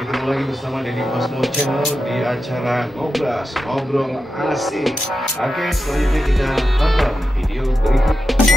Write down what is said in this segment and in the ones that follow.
ketemu lagi bersama Deddy Cosmo Channel di acara Ngobras, Ngobrol Asik. Oke, selanjutnya kita tonton video berikut.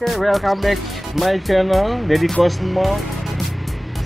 Oke, welcome back my channel Deddy Cosmo.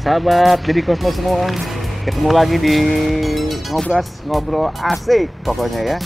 Sahabat Deddy Cosmo semua, ketemu lagi di ngobras ngobrol asik pokoknya ya.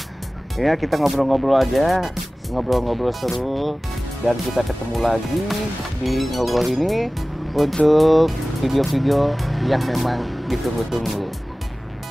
Ya kita ngobrol-ngobrol aja, ngobrol-ngobrol seru dan kita ketemu lagi di ngobrol ini untuk video-video yang memang ditunggu-tunggu.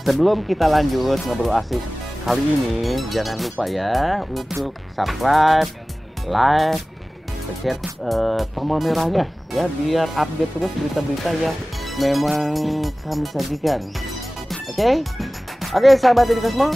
Sebelum kita lanjut ngobrol asik kali ini, jangan lupa ya untuk subscribe, like, pencet eh, tombol merahnya ya biar update terus berita-berita yang memang kami sajikan. Oke? Oke sahabat Deddy Cosmo,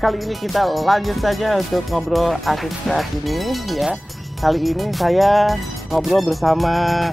kali ini kita lanjut saja untuk ngobrol asik saat ini ya. Kali ini saya ngobrol bersama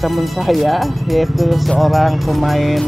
teman saya yaitu seorang pemain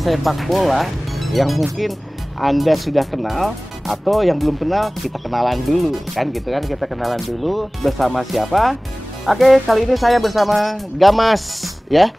sepak bola yang mungkin Anda sudah kenal atau yang belum kenal kita kenalan dulu kan gitu kan kita kenalan dulu bersama siapa oke kali ini saya bersama Gamas ya.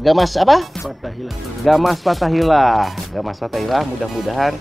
Gamas apa Fatahila. Gamas Fatahila Gamas Fatahila mudah-mudahan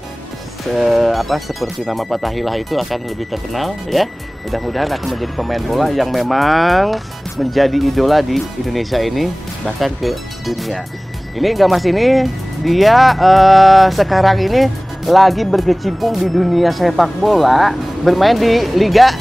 se- apa seperti nama Fatahila itu akan lebih terkenal ya mudah-mudahan akan menjadi pemain bola yang memang menjadi idola di Indonesia ini bahkan ke dunia ini Gamas ini dia eh, sekarang ini lagi berkecimpung di dunia sepak bola bermain di Liga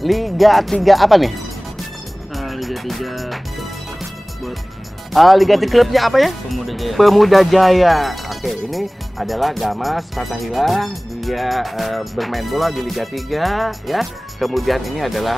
Liga 3. Liga 3 apa nih? Liga 3 buat Eh, Liga 3 klubnya apa ya? pemuda jaya. Pemuda Jaya. Oke, ini adalah Gamas Fatahila. Dia eh, bermain bola di Liga 3 ya. Kemudian ini adalah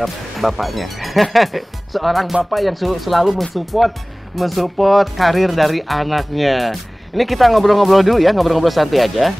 eh, bapaknya. Seorang bapak yang selalu mensupport mensupport karir dari anaknya. Ini kita ngobrol-ngobrol dulu ya, ngobrol-ngobrol santai aja.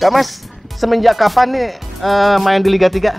Gamas, semenjak kapan nih eh, main di Liga 3?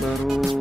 Baru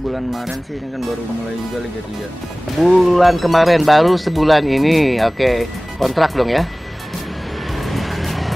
bulan kemarin sih ini kan baru mulai juga Liga 3. Bulan kemarin baru sebulan ini. Oke, kontrak dong ya.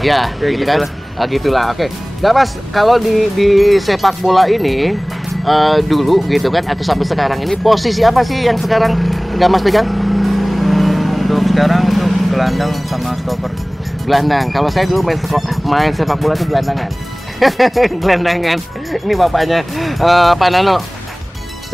Ya, Ya, gitu kan. gitulah. Ah, gitulah. Oke. Nggak Mas, kalau di di sepak bola ini eh, dulu gitu kan atau sampai sekarang ini posisi apa sih yang sekarang nggak Mas pegang? Untuk sekarang itu gelandang sama stopper. Gelandang. Kalau saya dulu main seko- main sepak bola itu gelandangan. gelandangan. Ini bapaknya Eh, Pak Nano.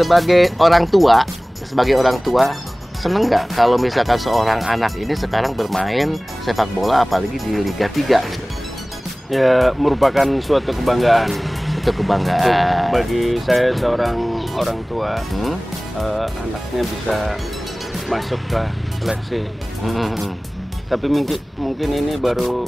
Sebagai orang tua, sebagai orang tua seneng nggak kalau misalkan seorang anak ini sekarang bermain sepak bola apalagi di Liga 3 gitu. ya merupakan suatu kebanggaan Untuk- kebanggaan. bagi saya seorang orang tua Hmm? eh, anaknya bisa masuk ke seleksi Hmm, hmm, hmm. tapi mungkin mungkin ini baru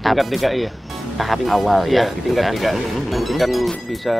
tingkat DKI ya Tahap Ting- awal ya, Iya, gitu tingkat kan. DKI Hmm, hmm, nanti kan bisa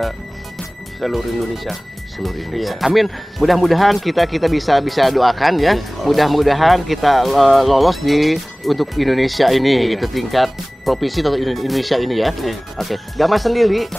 seluruh Indonesia seluruh Indonesia. Iya. Amin. Mudah-mudahan kita kita bisa bisa doakan ya. Iya. Mudah-mudahan kita eh, lolos di untuk Indonesia ini Iya. gitu tingkat provinsi atau Indo- Indonesia ini ya. Iya. Oke. Gamas sendiri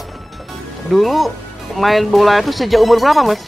dulu main bola itu sejak umur berapa, Mas?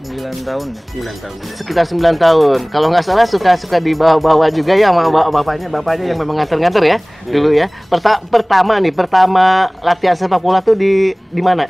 9 tahun ya. 9 tahun. ya. Sekitar 9 tahun. Kalau nggak salah suka-suka dibawa-bawa juga ya sama bap- bapaknya, bapaknya yang memang nganter-nganter ya dulu ya. Perta- pertama nih, pertama latihan sepak bola tuh di di mana?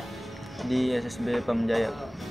Di SSB Pamjaya.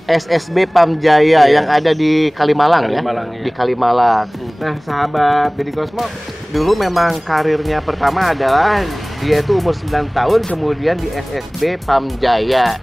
SSB Pamjaya yang ada di Kalimalang, Kalimalang, ya. iya. Di Kalimalang. Hmm. Nah, sahabat Deddy Kosmo, dulu memang karirnya pertama adalah dia itu umur 9 tahun kemudian di SSB Pamjaya.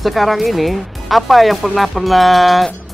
Sekarang ini apa yang pernah pernah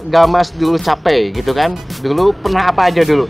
Gamas dulu capai gitu kan? Dulu pernah apa aja dulu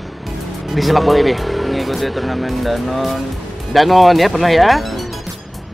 di sepak bola ini? Mengikuti turnamen Danon. Danon ya pernah ya? dan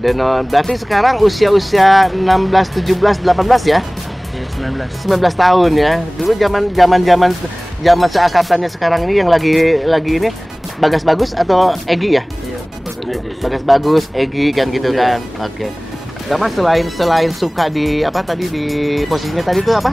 Danon. Berarti sekarang usia-usia 16, 17, 18 ya? Iya 19. 19 tahun ya. Dulu zaman zaman zaman zaman seangkatannya sekarang ini yang lagi lagi ini Bagas Bagus atau Egi ya? Iya, bagus. Bagas Bagus, Egi kan gitu Iya. kan. Oke. Gama selain selain suka di apa tadi di posisinya tadi itu apa?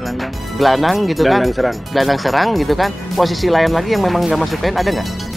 Gelandang. Gelandang gitu kan? Gelandang serang. Gelandang serang gitu kan. Posisi lain lagi yang memang Gama sukain ada nggak?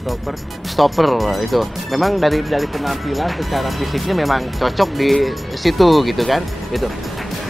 Stopper. Stopper itu. Memang dari dari penampilan secara fisiknya memang cocok di situ gitu kan. Gitu.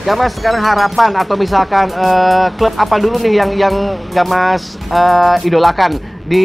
Gamas sekarang harapan atau misalkan eh, klub apa dulu nih yang yang Gamas eh, idolakan di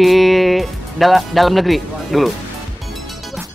dala- dalam negeri dulu.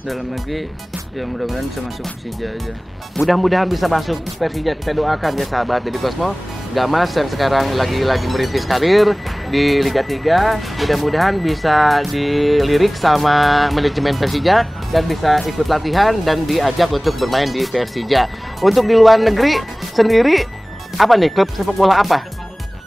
Dalam negeri ya mudah-mudahan bisa masuk Persija aja. Mudah-mudahan bisa masuk Persija kita doakan ya sahabat Deddy Kosmo. Gamas yang sekarang lagi-lagi merintis karir di Liga 3, mudah-mudahan bisa dilirik sama manajemen Persija dan bisa ikut latihan dan diajak untuk bermain di Persija. Untuk di luar negeri sendiri apa nih klub sepak bola apa?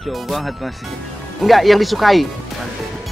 Jauh banget masih. Enggak yang disukai.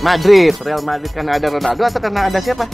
Madrid. Real Madrid karena ada Ronaldo atau karena ada siapa?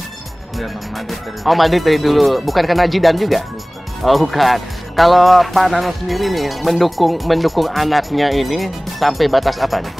Enggak Madrid dari Oh Madrid dari dulu, bukan karena Zidane juga. bukan. Oh bukan. Kalau Pak Nano sendiri nih mendukung mendukung anaknya ini sampai batas apa nih?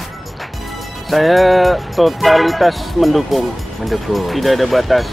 Saya totalitas mendukung, Mendukung. tidak ada batas.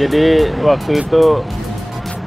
Jadi waktu itu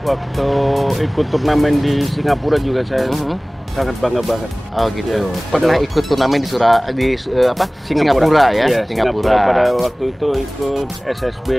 waktu ikut turnamen di Singapura juga saya Mhm. Sangat bangga banget. Oh gitu. Ya, Pernah pada- ikut turnamen di Sura di eh, apa? Singapura, ya. Iya, Singapura. Pada waktu itu ikut SSB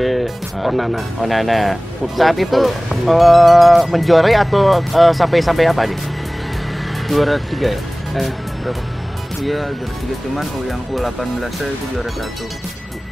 Ah. Onana. Oh Nana. Football Saat itu. Hmm. eh, menjuarai atau eh, sampai sampai apa nih? Juara tiga ya? Eh, Berapa? Iya juara tiga cuman yang U18 nya itu juara satu.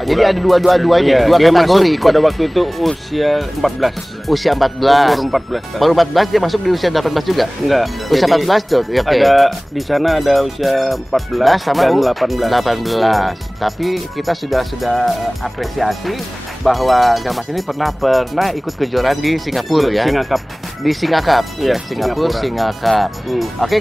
Oh, jadi ada dua dua dua ini, iya, dua dia kategori masuk pada waktu itu usia 14. Usia Umur 14. 14 tahun. Baru 14 dia masuk di usia 18 juga. Enggak. Usia Jadi 14 tuh. Ya, Oke. Ada di sana ada usia 14 sama dan U 18. 18. Tapi kita sudah sudah apresiasi bahwa Gamas ini pernah pernah ikut kejuaraan di Singapura ya. Singa Cup. Di Singakap. Iya, Singapura, Singapura. Singakap. Hmm. Oke,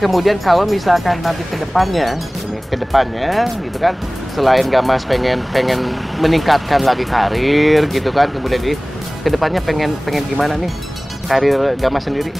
kemudian kalau misalkan nanti ke depannya, ini ke depannya gitu kan, selain Gamas pengen pengen meningkatkan lagi karir gitu kan, kemudian di ke depannya pengen pengen gimana nih karir Gamas sendiri?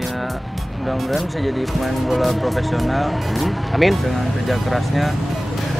Ya mudah-mudahan bisa jadi pemain bola profesional Hmm, Amin. dengan kerja kerasnya.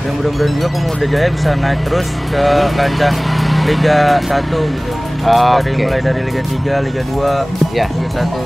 Dan mudah-mudahan juga Pemuda Jaya bisa naik terus ke kancah Liga 1 gitu. Dari Oke. mulai dari Liga 3, Liga 2, Ya. Liga 1.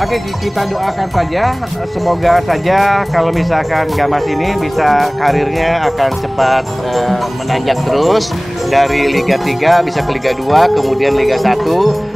Oke, ki- kita doakan saja. Semoga saja kalau misalkan Gamas ini bisa karirnya akan cepat eh, menanjak terus dari Liga 3 bisa ke Liga 2, kemudian Liga 1,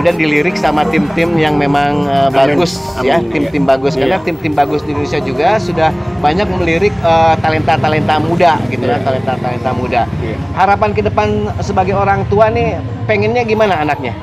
kemudian dilirik sama tim-tim yang memang Amin. bagus Amin. ya, tim-tim bagus karena Iya. tim-tim bagus di Indonesia juga sudah banyak melirik eh, talenta-talenta muda gitu kan, Iya. talenta-talenta muda. Iya. Harapan ke depan sebagai orang tua nih pengennya gimana anaknya?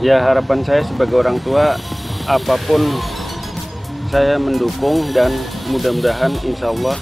Ya harapan saya sebagai orang tua apa pun saya mendukung dan mudah-mudahan insya Allah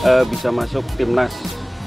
eh, bisa masuk timnas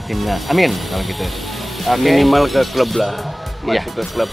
Timnas. Amin kalau gitu. Oke. minimal ke klub lah Iya. masuk ke klub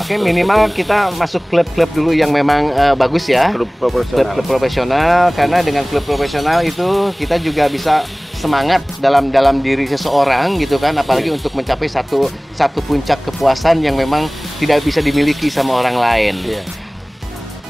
Oke, minimal kita masuk klub-klub dulu yang memang eh, bagus ya. klub profesional. Klub-klub profesional karena dengan klub profesional itu kita juga bisa semangat dalam dalam diri seseorang gitu kan apalagi Iya. untuk mencapai satu satu puncak kepuasan yang memang tidak bisa dimiliki sama orang lain. Iya.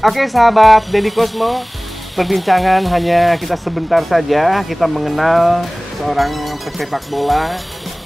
Oke sahabat Deddy Cosmo, perbincangan hanya kita sebentar saja kita mengenal seorang pesepak bola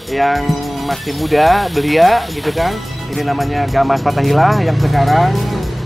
yang masih muda, belia gitu kan. Ini namanya Gamas Fatahillah yang sekarang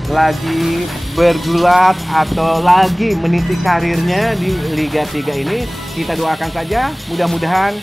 lagi bergulat atau lagi meniti karirnya di Liga 3 ini, kita doakan saja mudah-mudahan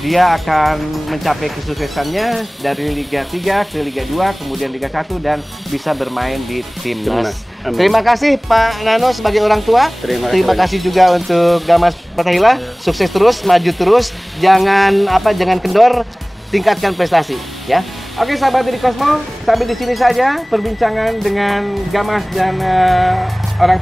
dia akan mencapai kesuksesannya dari Liga 3 ke Liga 2, kemudian Liga 1 dan bisa bermain di timnas. Amin. Terima kasih Pak Nano sebagai orang tua. Terima kasih Terima kasih juga untuk Gamas Fatahila. Sukses terus, maju terus. Jangan apa jangan kendor, tingkatkan prestasi ya. Oke sahabat dari Cosmo, sampai di sini saja perbincangan dengan Gamas dan eh, orang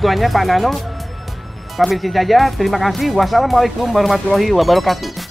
tuanya Pak Nano. Sampai di sini saja. Terima kasih. Wassalamualaikum warahmatullahi wabarakatuh.